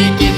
you.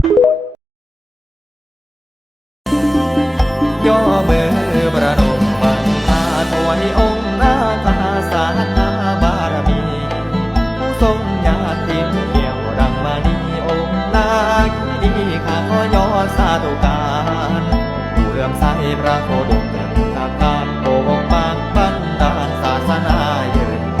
มใสพระโคดมเถิาการโปกปักบันดาลศาสนาเยืนโต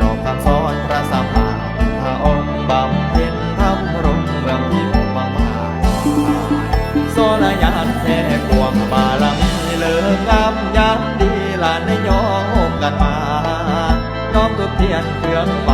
ดอกคำสอนพระสัมมาพระองค์บำเพ็ญธรรร่งเรืองทิพย์มากมายสอนญาณแท้ควงบารมีเลิกงามยันดีลานในยอมกันมาน้อมตุเทียนเครื่องบา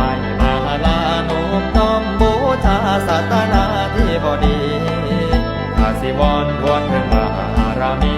Rame.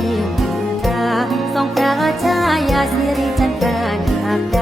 ีวตาสองพระชายาสิริจันทรา